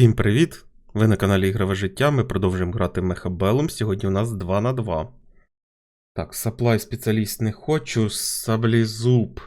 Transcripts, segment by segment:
Всім привіт! Ви на каналі Ігрове життя. Ми продовжуємо грати Мехабелом. Сьогодні у нас 2 на 2. Так, саплай спеціаліст не хочу. Саблізуб.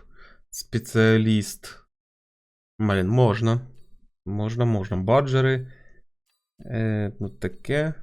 Спеціаліст. Блін, можна. Можна, можна. Баджери. Е, ну таке.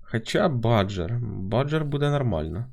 Хоча баджер. Баджер буде нормально.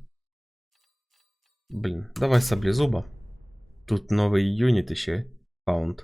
Блін, давай саблізуба. Тут новий юніт ще. Паунд.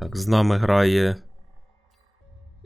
Так, з нами грає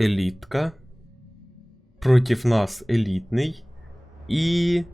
елітка. Проти нас елітний. І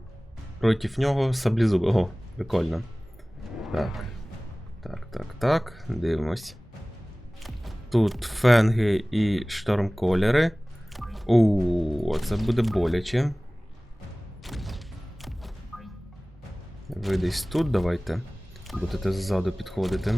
проти нього саблізуб. Ого, прикольно. Так. Так, так, так. Дивимось. Тут фенги і штормколери. У, це буде боляче. Ви десь тут давайте. Будете ззаду підходити.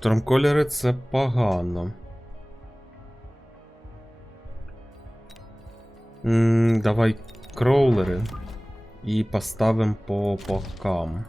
Штурмколери це погано. М, давай кроулери. І поставимо по бокам.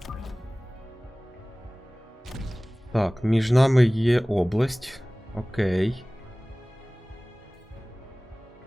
Так, між нами є область. Окей.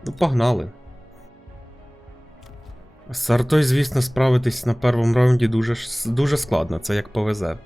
Ну, погнали. З артой, звісно, справитись на першому раунді дуже, дуже складно, це як повезе.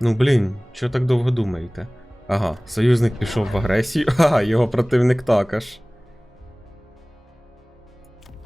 Ну блін, що так довго думаєте? Ага, союзник пішов в агресію, ага, його противник також.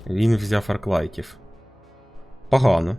Він взяв арклайтів. Погано.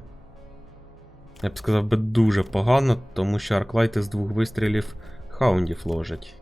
Я б сказав би дуже погано, тому що арклайти з двох вистрілів хаундів ложать.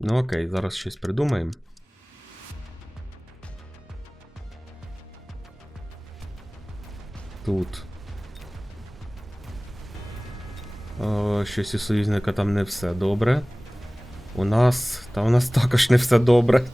Ну окей, зараз щось придумаємо. Тут. О, щось у союзника там не все добре. У нас. Та у нас також не все добре.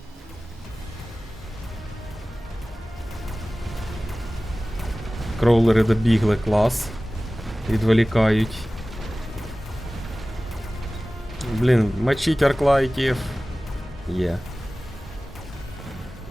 Кроулери добігли клас. Відволікають. Блін, мочить арклайтів. Є.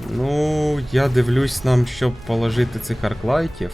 Ну, я дивлюсь нам, щоб положити цих арклайтів.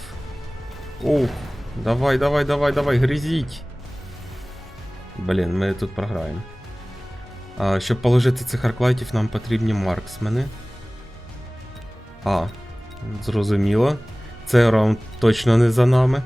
Ух, давай, давай, давай, давай, гризіть. Блін, ми тут програємо. А, щоб положити цих арклайтів, нам потрібні марксмени. А, зрозуміло. Цей раунд точно не за нами.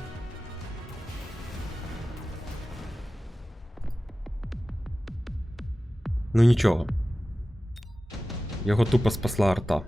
Ну нічого. Його тупо спасла арта.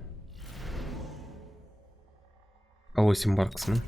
А ось і марксмен.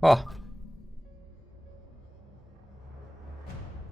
А!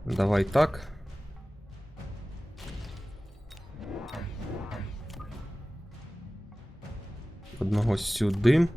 Давай так. Одного сюди.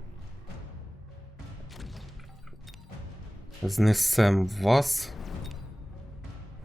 Знесем вас.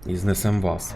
І знесем вас.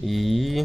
І.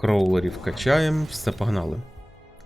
Кроулерів качаємо, все погнали.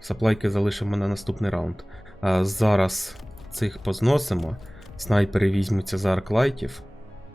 Саплайки залишимо на наступний раунд. А зараз цих позносимо. Снайпери візьмуться за арклайтів.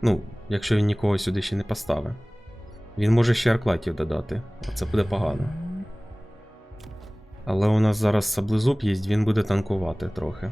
Ну, якщо він нікого сюди ще не поставить. Він може ще арклайтів додати, а це буде погано. Але у нас зараз саблезуб є, він буде танкувати трохи.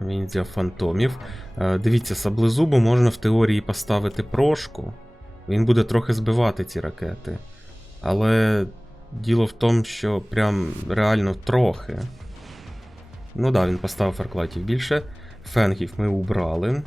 Взяв фантомів. Е, дивіться, саблезубу можна в теорії поставити прошку. Він буде трохи збивати ці ракети. Але діло в тому, що прям реально трохи. Ну да, він поставив фарклайтів більше. Фенгів ми убрали.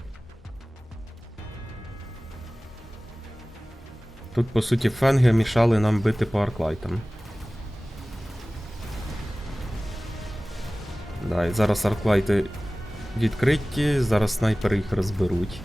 Тут, по суті, фенги мішали нам бити по арклайтам. Да, і зараз арклайти відкриті, зараз снайпери їх розберуть.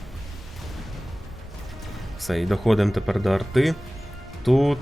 Все, і доходимо тепер до арти. Тут.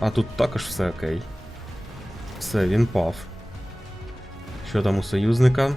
А тут також все окей. Все, він пав. Що там у союзника?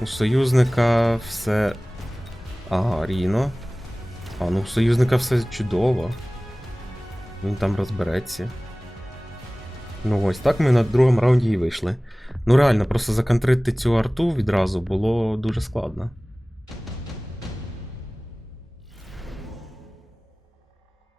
У союзника все. Ага, Ріно. А, ну у союзника все чудово. Він там розбереться. Ну ось так ми на другому раунді і вийшли. Ну реально, просто законтрити цю арту відразу було дуже складно.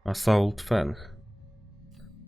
Assault Fang.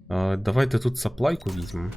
А, давайте тут саплайку візьмемо.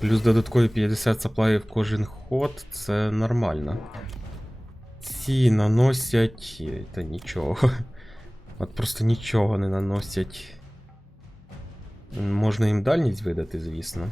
Плюс додаткові 50 саплаїв кожен ход, це нормально. Ці наносять. Та нічого. От просто нічого не наносять. Можна їм дальність видати, звісно.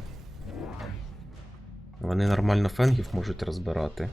Вони нормально фенгів можуть розбирати.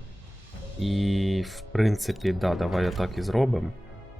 І, в принципі, да, давай отак і зробимо.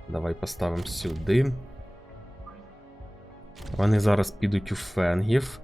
Давай поставимо сюди. Вони зараз підуть у фенгів.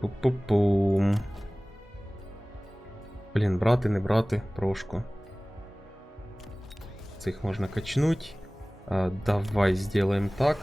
Пу-пу-пум. Блін, брати, не брати, прошку. Цих можна качнуть. А, давай зробимо так.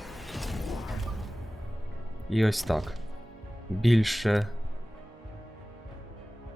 І ось так. Більше.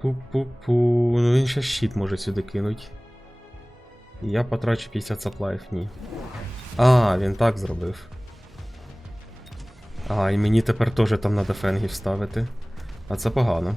Пу-пу-пу. Ну він ще щит може сюди кинуть. Я потрачу 50 саплаїв, ні. А, він так зробив. А, і мені тепер теж там треба фенгів ставити. А це погано.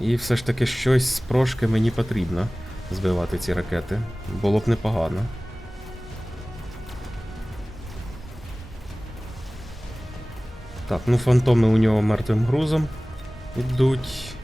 І все ж таки щось з прошки мені потрібно збивати ці ракети. Було б непогано. Так, ну фантоми у нього мертвим грузом ідуть.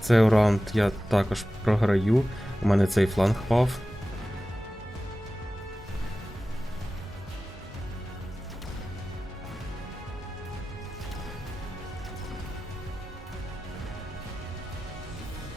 Цей раунд я також програю. У мене цей фланг пав.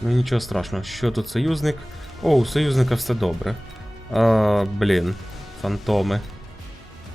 Ну нічого страшного. Що тут союзник? О, у союзника все добре. А, блін, фантоми.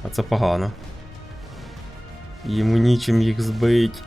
А це погано. Йому нічим їх збить.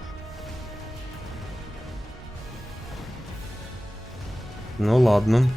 Ну ладно.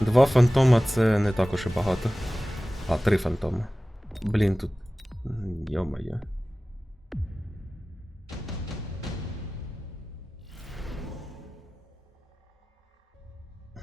Два фантома це не також і багато. А, три фантома. Блін, тут. Йо-моє.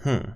Хм.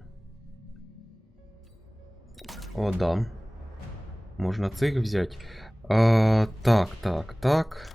О, да. Можна цих взяти. А, так, так, так.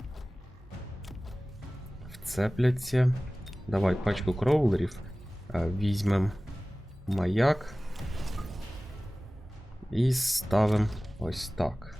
Вцепляться. Давай пачку кроулерів. А, візьмем маяк. І ставимо ось так.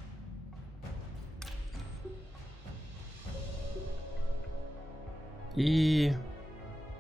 І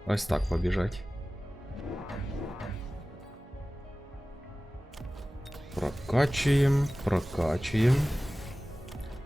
ось так побіжать. Прокачуємо, прокачуємо.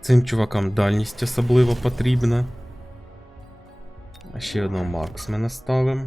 Цим чувакам дальність особливо потрібна. А ще одного марксмена ставимо.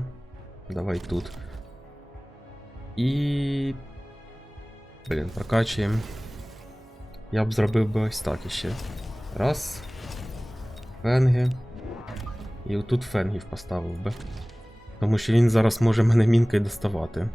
Давай тут. І. Блін, прокачуємо. Я б зробив би ось так іще. Раз. Фенги. І отут фенгів поставив би. Тому що він зараз може мене мінкою доставати.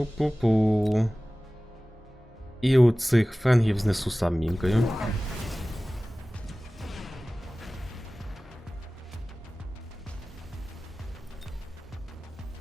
Пу-пу-пу. І у цих фенгів знесу сам мінкою.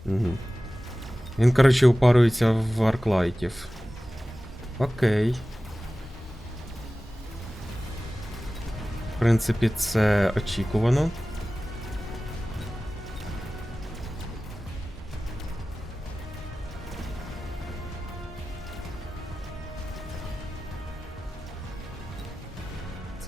Угу. Він, коротше, упарується в арклайтів. Окей. В принципі, це очікувано.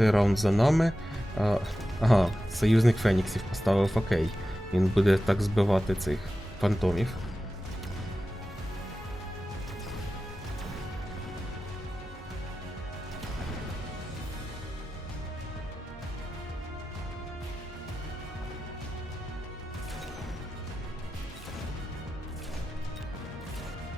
Цей раунд за нами. А, ага, союзник Феніксів поставив окей. Він буде так збивати цих фантомів.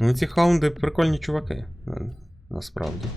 Ну, ці хаунди прикольні чуваки. на- Насправді.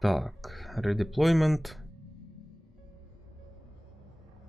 Так, редеплоймент.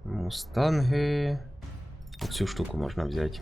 Мустанги. Оцю штуку можна взяти.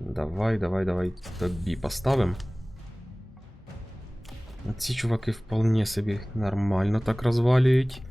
Давай, давай, давай тобі поставимо. Ці чуваки вполне собі нормально так розвалюють.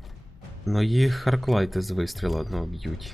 Ну їх арклайти з вистрілу одного б'ють.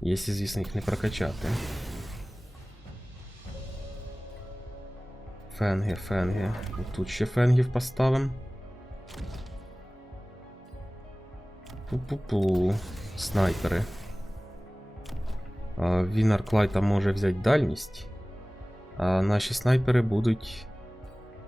Якщо, звісно, їх не прокачати. Фенги, фенги. Тут ще фенгів поставим. Пу-пу-пу. Снайпери. Він арклайта може взяти дальність. А наші снайпери будуть.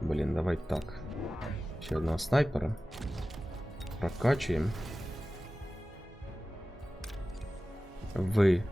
Блін, давай так. Ще одного снайпера. Прокачуємо. Ви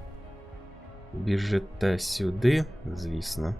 біжите сюди, звісно.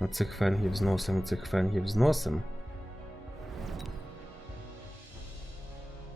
Оцих фенгів зносимо, оцих фенгів зносимо.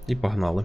І погнали.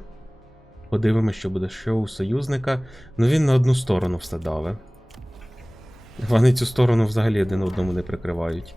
Подивимося, що буде що у союзника. Ну він на одну сторону все даве. Вони цю сторону взагалі один одному не прикривають.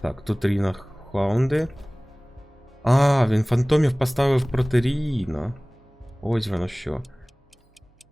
Так, тут Ріна Хаунди. А, він фантомів поставив проти Ріна. Ось воно що.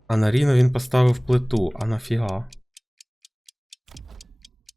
А на Ріно він поставив плиту, а нафіга.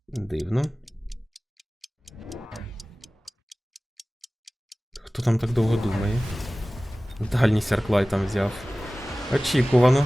Дивно. Хто там так довго думає? Дальній серклай там взяв. Очікувано.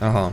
Ага.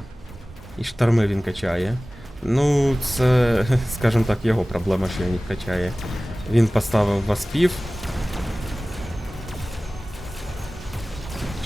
І шторми він качає. Ну, це, скажімо так, його проблема, що він їх качає. Він поставив васпів.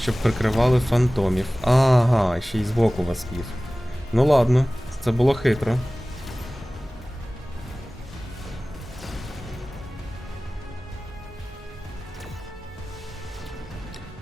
Щоб прикривали фантомів. Ага, ще й збоку васпів. Ну ладно, це було хитро.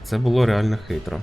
Це було реально хитро.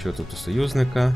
Що тут у союзника?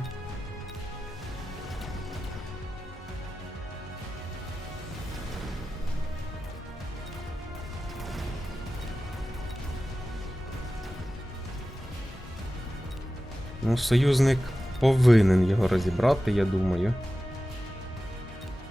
Ну, союзник повинен його розібрати, я думаю.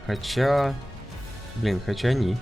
Хоча. Блін, хоча ні.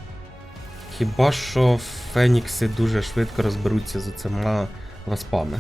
Хіба що Фенікси дуже швидко розберуться з цими васпами.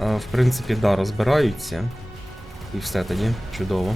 А, в принципі, да, розбираються. І все тоді, чудово.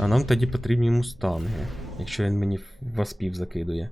А нам тоді потрібні мустанги, якщо він мені васпів закидує.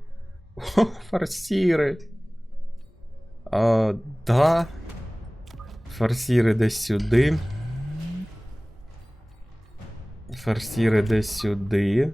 О, фарсіри! А, да. Фарсіри десь сюди. Фарсіри десь сюди.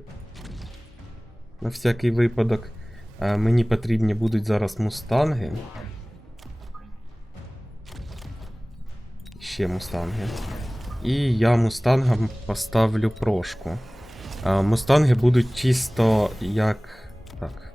На всякий випадок. А, мені потрібні будуть зараз мустанги. Ще мустанги. І я мустангам поставлю прошку. А, мустанги будуть чисто як. Так.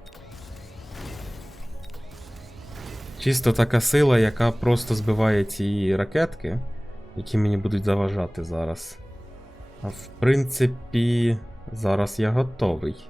Чисто така сила, яка просто збиває ці ракетки, які мені будуть заважати зараз. В принципі, зараз я готовий.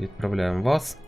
Відправляємо вас.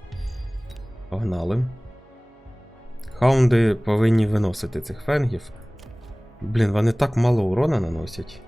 Погнали. Хаунди повинні виносити цих фенгів. Блін, вони так мало урона наносять.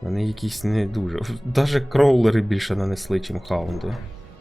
Вони якісь не дуже. Даже кроулери більше нанесли, чим хаунди.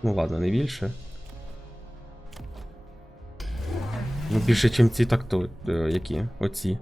Ну ладно, не більше. Ну, більше, чим ці, так то. Е, які? Оці.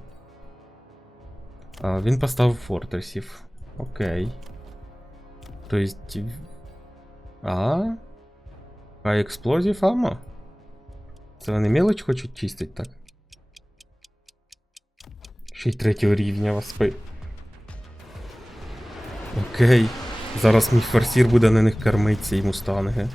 А, він поставив фортресів. Окей. Тобто. А? А експлозів амо? Це вони мелоч хочуть чистить, так? Ще й третього рівня васпи. Окей. Зараз мій форсір буде на них кормити ці мустанги.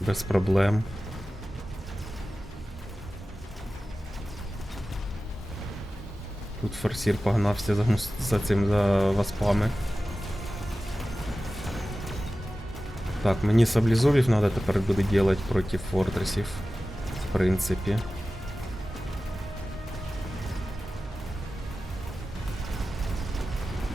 Без проблем. Тут форсір погнався за, за цим за васпами. Так, мені саблізовів треба тепер буде делать проти фортресів. В принципі.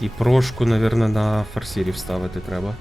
І прошку, напевно, на форсірів ставити треба.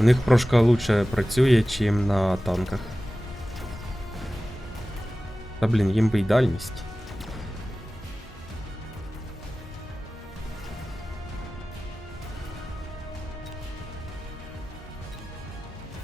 У них прошка лучше працює, чим на танках. Та блін, їм би й дальність.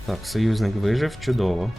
Так, союзник вижив, чудово.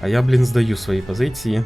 А я, блін, здаю свої позиції.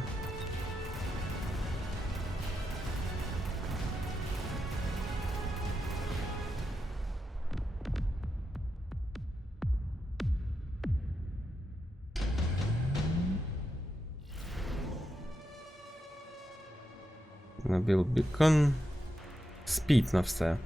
Набіл бікон. Спіть на все.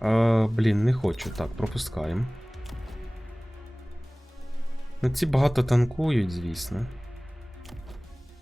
А, блін, не хочу. Так, пропускаємо. Ну, ці багато танкують, звісно.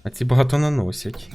А ці багато наносять.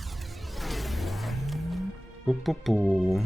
Пу-пу-пу.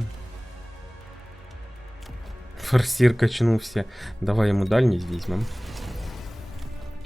Форсір качнувся. Давай йому дальність візьмемо.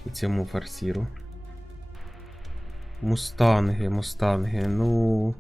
І цьому форсіру. Мустанги, мустанги, ну.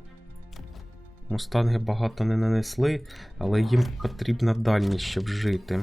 Мустанги багато не нанесли, але їм потрібна дальність, щоб жити.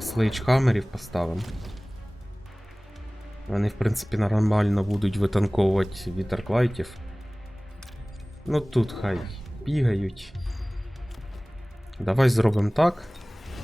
Слейджхамерів поставимо. Вони, в принципі, нормально будуть витанковувати від арклайтів. Ну тут хай бігають. Давай зробимо так.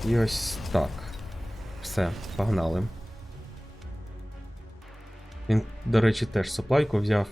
І ось так. Все, погнали. Він, до речі, теж соплайку взяв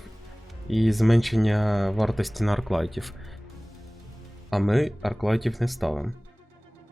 і зменшення вартості на арклайтів. А ми арклайтів не ставимо.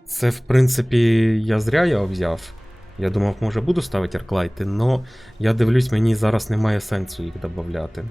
Це, в принципі, я зря його взяв. Я думав, може буду ставити арклайти, але я дивлюсь, мені зараз немає сенсу їх додати.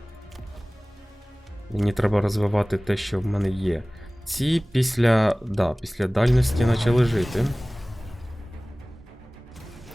Мені треба розвивати те, що в мене є. Ці після. Да, після дальності почали жити.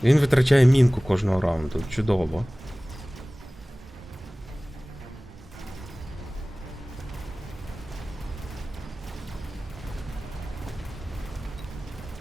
Він витрачає мінку кожного раунду. Чудово.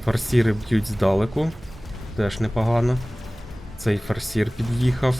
Форсіри б'ють здалеку. Теж непогано. Цей форсір під'їхав.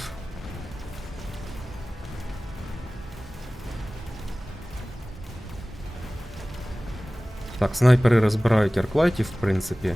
Так, снайпери розбирають арклайтів, в принципі.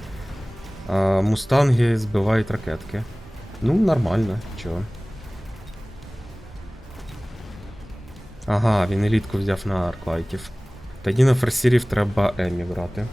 А мустанги збивають ракетки. Ну, нормально, чого. Ага, він елітку взяв на арклайтів. Тоді на форсірів треба Емі брати.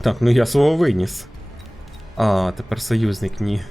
Так, ну я свого виніс. А, тепер союзник ні.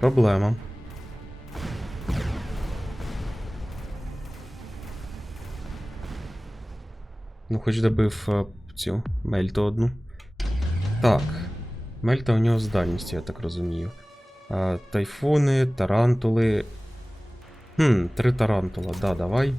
Проблема. Ну, хоч добив е, цю мельту одну. Так. Мельта у нього з дальністю, я так розумію. А, тайфуни, тарантули. Хм, три тарантула, да, давай.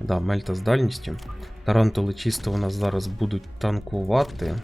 Да, мельта з дальністю. Тарантули чисто у нас зараз будуть танкувати.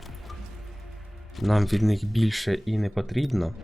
Нам від них більше і не потрібно.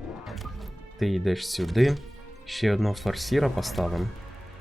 Ти йдеш сюди. Ще одного форсіра поставимо.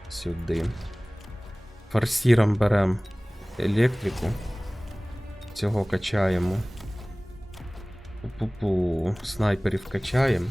Сюди. Форсіром беремо електрику. Цього качаємо. Пу-пу-пу. Снайперів качаємо.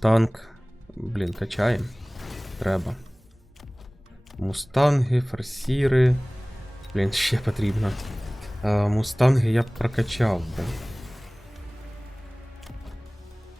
Танк. Блін, качаємо. Треба. Мустанги, форсіри. Блін, ще потрібно. А, мустанги я б прокачав би.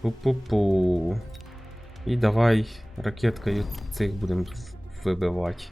Пу-пу-пу. І давай ракеткою цих будемо вибивати.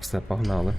Все, погнали.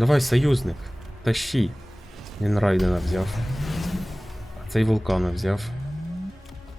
Давай, союзник, тащи. Він Райдена взяв. Цей вулкана взяв.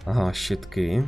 Ага, щитки.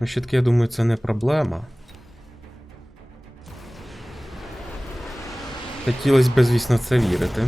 Ну, щитки, я думаю, це не проблема. Хотілося б, звісно, це вірити.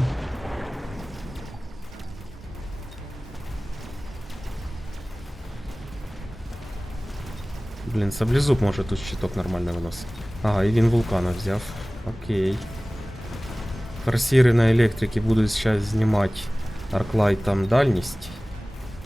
Блін, саблезуб може тут щиток нормально виносити. Ага, і він вулкана взяв. Окей. Форсіри на електрики будуть зараз знімати арклайтом дальність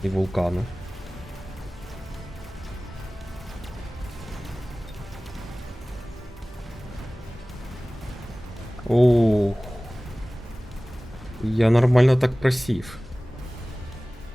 і вулкану. Ох. Я нормально так просів.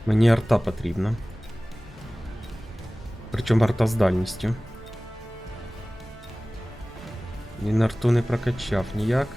Мені арта потрібна. Причому арта з дальністю. Він арту не прокачав ніяк.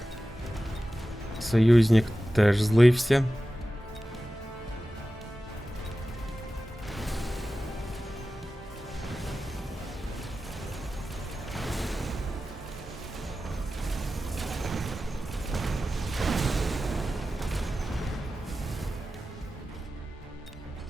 Союзник теж злився.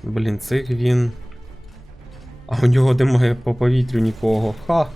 Блін, цих він. А у нього немає по повітрю нікого. Ха!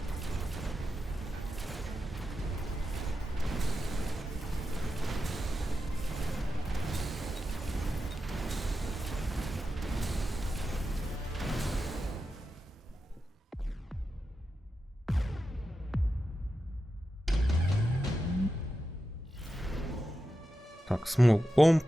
Smoke bomb.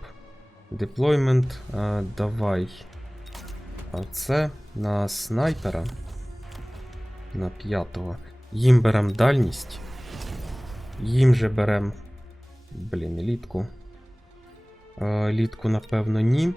Deployment. А, давай. А це на снайпера. На п'ятого. Їм берем дальність. Їм же берем. Блін, елітку. А, елітку, напевно, ні.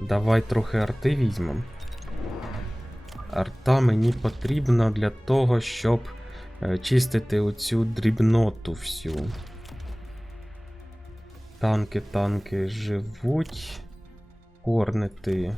Давай трохи арти візьмем. Арта мені потрібна для того, щоб е, чистити оцю дрібноту всю. Танки, танки живуть. Корнети.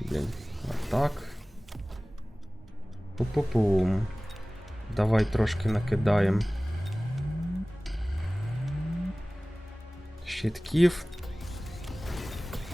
Блін, атак. Пу-пу-пум. Давай трошки накидаємо. Щитків.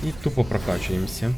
І тупо прокачуємося.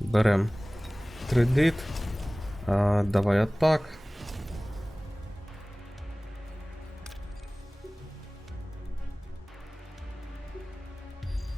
Берем кредит. А, давай атак.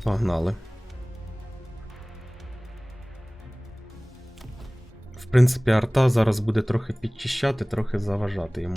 Погнали. В принципі, арта зараз буде трохи підчищати, трохи заважати йому.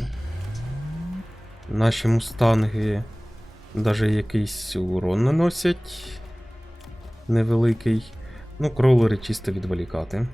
Наші мустанги навіть якийсь урон наносять. Невеликий. Ну, кролери чисто відволікати.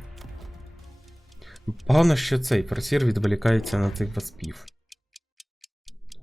Погано, що цей форсір відволікається на цих васпів.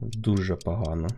Дуже погано.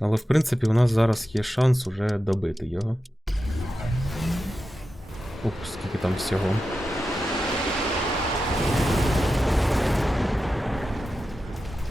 Але в принципі у нас зараз є шанс уже добити його. Ух, скільки там всього.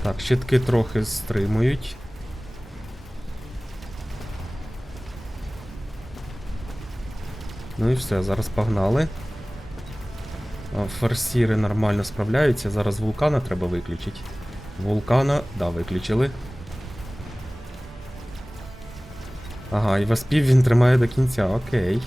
Так, щитки трохи стримують. Ну і все, зараз погнали. Форсіри нормально справляються. Зараз вулкана треба виключити. Вулкана, да, виключили. Ага, і васпів він тримає до кінця, окей.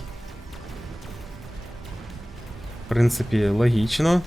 В принципі, логічно.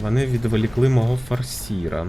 Вони відволікли мого форсіра.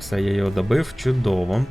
Все, я його добив, чудово.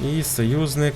І союзник.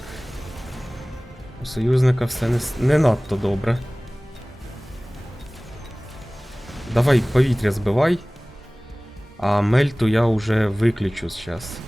У союзника все не, не надто добре. Давай повітря збивай. А мельту я вже виключу зараз.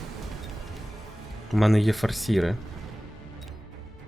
У мене є форсіри.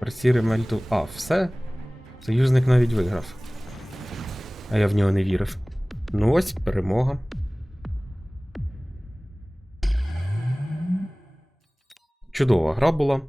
Форсіри мельту. А, все. Союзник навіть виграв. А я в нього не вірив. Ну ось, перемога. Чудова гра була.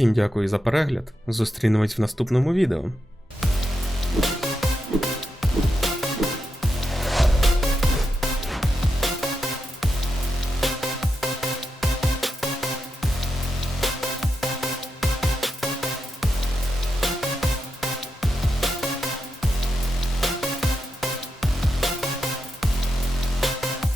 Всім дякую за перегляд. Зустрінемось в наступному відео.